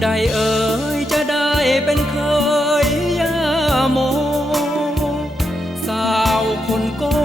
เออจะได้เป็นเคยยาโม สาวคนโก้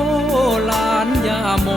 ลานยาโม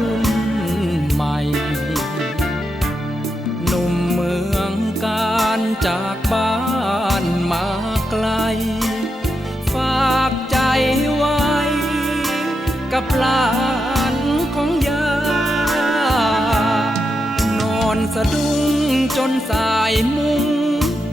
รุ่นใหม่ หนุ่มเมืองการจากบ้านมาไกล ฝากใจไว้ กับลานของยานอนสะดุ้ง จนสายมุ้ง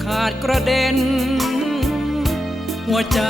ขาดกระเด็น หัวใจ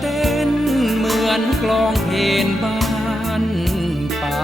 เต้นเหมือนกลองเพลงบ้านป่า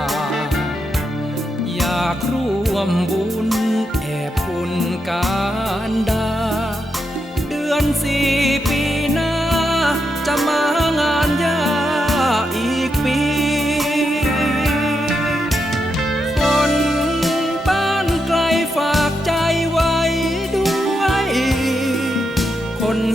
อยากร่วมบุญแอบคุณการดา เดือนสี่ปีหน้า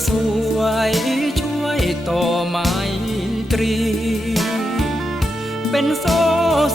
สวยช่วยต่อไม้ตรี เป็นโซ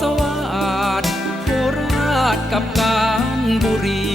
สวาดโคราชกับการบุรี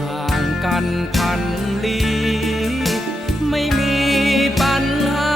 ห่างกันพันลีไม่มีปัญหา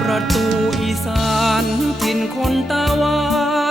ประตูอีสานถิ่นคนตะวั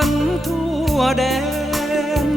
นทั่วแดน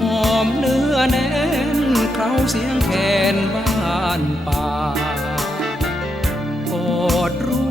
หอมเนื้อแน่น เคล้าเสียงแคนบ้านป่ากอดรู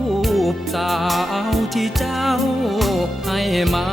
ปสาวที่เจ้าให้มา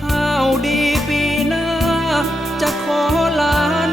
ข้าวดีปีหน้าจะขอลา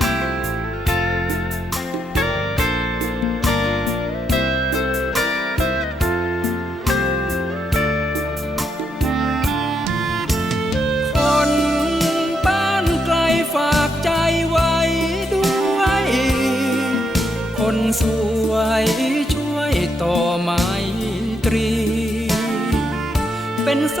เป็นโซ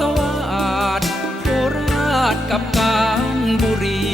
สวาดโคราชกับการบุรี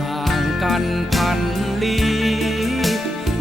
ห่างกันพันลี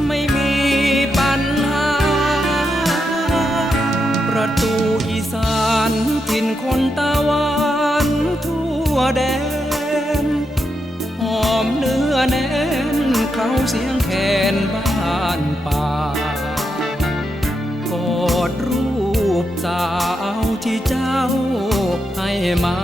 ไม่มีปัญหา ประตูอีสานถิ่นคนตะวันทั่วแดน หอมเนื้อแน่นเคล้าเสียงแคนบ้านป่า ที่เจ้าให้มา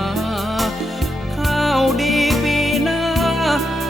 ข้าวดีปีหน้า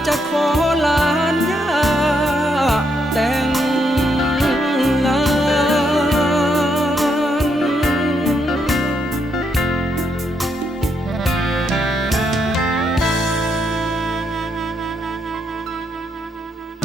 จะขอลานยาแต่งงาน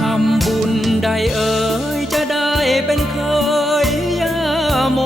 ทำบุญใดเอ่ยจะได้เป็นเคยยาโม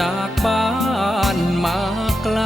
จากบ้านมาไกล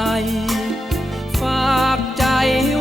ฝากใจ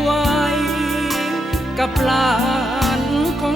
ไว้ กับหลานของ